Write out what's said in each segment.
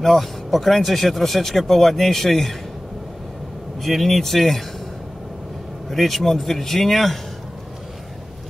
No, pokręcę się troszeczkę po ładniejszej dzielnicy Richmond, Virginia.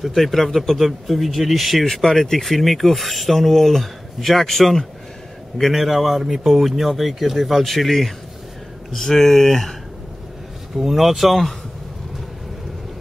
Tutaj prawdopodobnie tu widzieliście już parę tych filmików. Stonewall Jackson, generał Armii Południowej, kiedy walczyli z północą.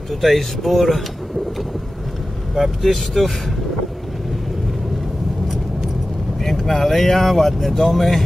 Tutaj zbór baptystów. Piękna aleja, ładne domy,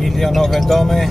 milionowe domy.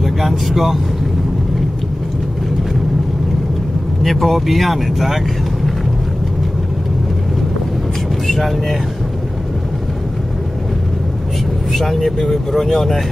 Elegancko. Niepoobijany, tak? Przypuszczalnie przypuszczalnie były bronione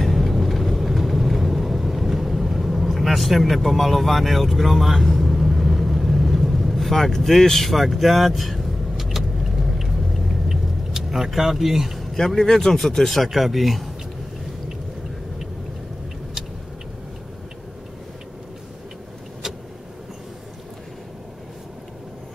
następne pomalowane od groma fuck this, fuck that Akabi diabli wiedzą co to jest Akabi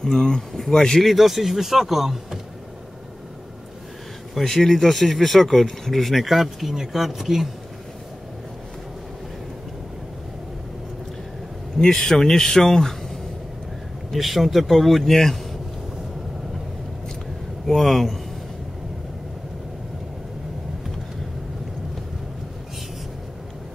no, włazili dosyć wysoko Włazili dosyć wysoko. Różne kartki, nie kartki. Niszczą, niszczą. Niszczą te południe. Wow.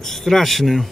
Straszne.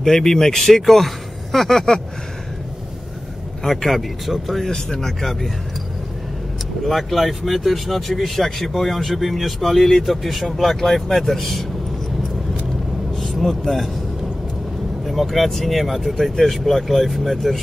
Baby Mexico. Akabi. Co to jest ten Akabi? Black Lives Matters. No oczywiście jak się boją, żeby im nie spalili, to piszą Black Lives Matters. Smutne. Demokracji nie ma. Tutaj też Black Lives Matters.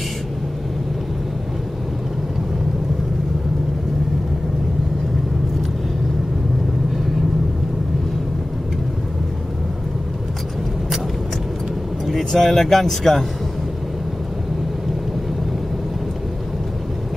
Ulica elegancka.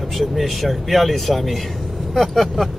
Na przedmieściach biali sami.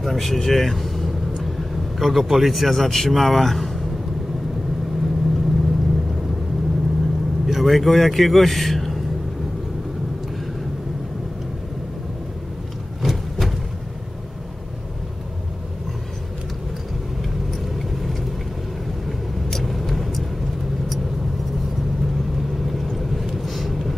Co tam się dzieje? Kogo policja zatrzymała? Białego jakiegoś?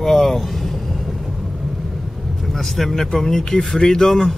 Wow. Te następne pomniki Freedom.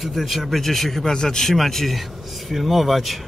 Tutaj trzeba będzie się chyba zatrzymać i sfilmować.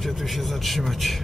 Gdzie tu się zatrzymać?